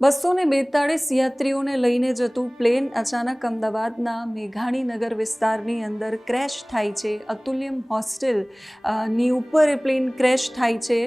બસો ને બેતાળીસ યાત્રીઓને લઈને જતું પ્લેન અચાનક અમદાવાદના મેઘાણી નગર વિસ્તારની અંદર ક્રેશ થાય છે. અતુલ્યમ હોસ્ટેલની ઉપર એ પ્લેન ક્રેશ થાય છે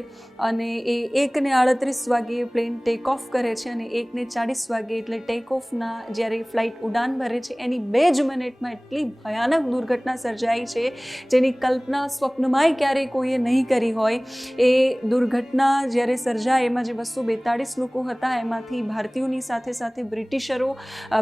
અને એ એકને આડત્રીસ વાગ્યે પ્લેન ટેક ઓફ કરે છે અને એકને ચાળીસ વાગે એટલે ટેક ઓફના જ્યારે ફ્લાઇટ ઉડાન ભરે છે, એની બે જ મિનિટમાં એટલી ભયાનક દુર્ઘટના સર્જાઈ છે જેની કલ્પના સ્વપ્નમાંય ક્યારેય કોઈએ નહીં કરી હોય. એ દુર્ઘટના જ્યારે સર્જાય, એમાં જે બસો બેતાળીસ લોકો હતા, એમાંથી ભારતીયોની સાથે સાથે બ્રિટિશરો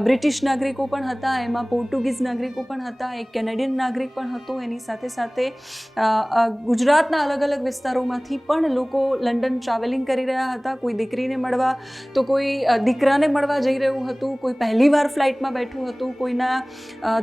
બ્રિટિશ નાગરિકો પણ હતા, એમાં પોર્ટુગીઝ નાગરિકો પણ હતા, એક કેનેડિયન નાગરિક પણ હતો, એની સાથે સાથે ગુજરાતના અલગ અલગ વિસ્તારોમાંથી પણ લોકો લંડન ટ્રાવેલિંગ કરી રહ્યા હતા, કોઈ દીકરીને મળવા, તો કોઈ દીકરાને મળવા જઈ રહ્યું હતું, કોઈ પહેલીવાર ફ્લાઇટમાં બેઠું હતું, કોઈના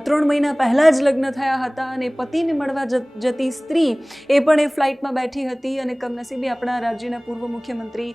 ત્રણ મહિના પહેલાં જ લગ્ન થયા હતા અને પતિને મળવા જતી સ્ત્રી એ પણ એ ફ્લાઇટમાં બેઠી હતી અને કમનસીબે આપણા રાજ્યના પૂર્વ મુખ્યમંત્રી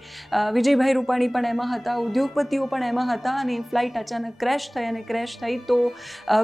વિજયભાઈ રૂપાણી પણ એમાં હતા ઉદ્યોગપતિઓ પણ એમાં હતા અને ફ્લાઇટ અચાનક ક્રેશ થઈ અને ક્રેશ થઈ તો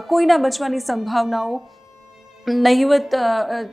કોઈના બચવાની સંભાવનાઓ નહિવત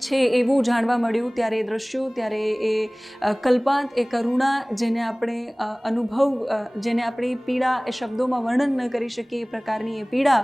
છે એવું જાણવા મળ્યું ત્યારે એ દ્રશ્યો, ત્યારે એ કલ્પાંત, એ કરુણા જેને આપણે અનુભવ જેને આપણે પીડા એ શબ્દોમાં વર્ણન ન કરી શકીએ એ પ્રકારની એ પીડા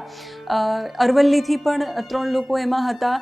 અરવલ્લીથી પણ ત્રણ લોકો એમાં હતા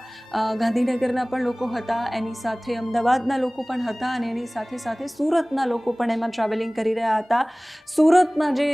ગાંધીનગરના પણ લોકો હતા, એની સાથે અમદાવાદના લોકો પણ હતા અને એની સાથે સાથે સુરતના લોકો પણ એમાં ટ્રાવેલિંગ કરી રહ્યા હતા. સુરતમાં જે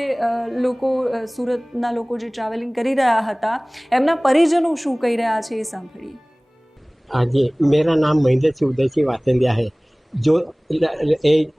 લોકો સુરતના લોકો જે ટ્રાવેલિંગ કરી રહ્યા હતા, એમના પરિજનો શું કહી રહ્યા છે એ સાંભળીએ. हाँ जी मेरा नाम महेंद्र सिंह उदय वासंदिया है। जो ल- ल- ए-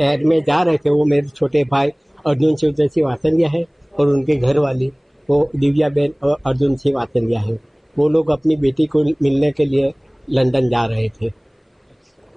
एयर में जा रहे थे वो मेरे छोटे भाई अर्जुन सिंह उदय वासंदिया है और उनके घर वाली वो दिव्या बेन और अर्जुन सिंह वासंदिया है। वो लोग अपनी बेटी को मिलने के लिए लंदन जा रहे थे।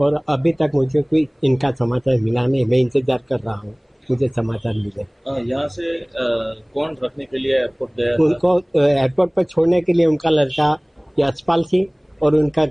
और अभी तक मुझे कोई इनका समाचार मिला नहीं मैं इंतज़ार कर रहा हूँ मुझे समाचार मिले। यहाँ से अ, कौन रखने के लिए एयरपोर्ट गया उनको एयरपोर्ट पर छोड़ने के लिए उनका लड़का यशपाल सिंह और उनका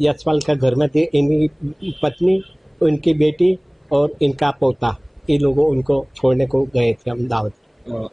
यशपाल का घर में थे इनकी पत्नी उनकी बेटी और इनका पोता ये लोगों उनको छोड़ने को गए थे अहमदाबाद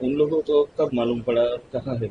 उन लोगों को कब मालूम पड़ा कहाँ है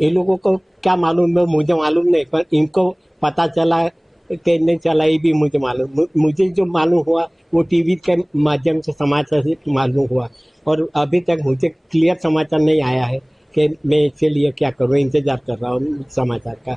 ये लोगों को क्या मालूम है मुझे मालूम नहीं पर इनको पता चला कि नहीं चला ये भी मुझे मालूम। मुझे जो मालूम हुआ वो टीवी के माध्यम से समाचार से मालूम हुआ। और अभी तक मुझे क्लियर समाचार नहीं आया है कि मैं इसके लिए क्या करूँ इंतज़ार कर रहा हूँ समाचार का।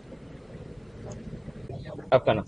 आपका नाम?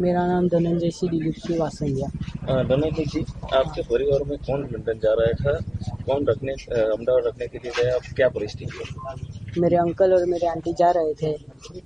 मेरा नाम धनंजय सिंह दिलीप सिंह वासंगिया। अ, धनंजय जी आपके परिवार में कौन लंदन जा रहा था? कौन रखने अहमदाबाद रखने के लिए गया? अब क्या परिस्थिति है? मेरे अंकल और मेरे आंटी जा रहे थे।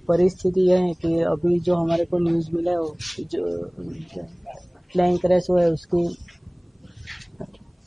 परिस्थिति यह है कि अभी जो हमारे को न्यूज़ मिला है जो प्लेन क्रैश हुआ है उसकी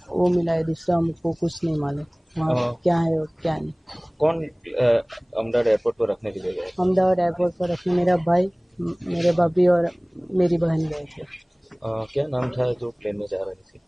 वो मिला है दूसरा हमको कुछ नहीं मालूम। वहाँ हाँ। क्या है और क्या नहीं। कौन अहमदाबाद एयरपोर्ट पर रखने के लिए गया? अहमदाबाद एयरपोर्ट पर रखने मेरा भाई मेरे भाभी और मेरी बहन गए थे। अ, क्या नाम था जो प्लेन में जा रहे थे?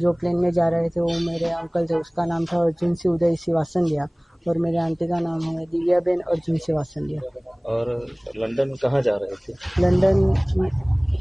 जो प्लेन में जा रहे थे वो मेरे अंकल थे उसका नाम था अर्जुन सिंह उदय सिंह वासंदिया और मेरे आंटी का नाम है दिव्या बेन अर्जुन सिंह वासंदिया और लंदन कहाँ जा रहे थे? लंदन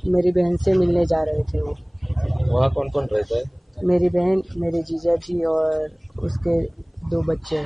मेरी बहन से मिलने जा रहे थे वो। वहाँ कौन कौन रहता है? मेरी बहन मेरे जीजा जी और उसके दो बच्चे।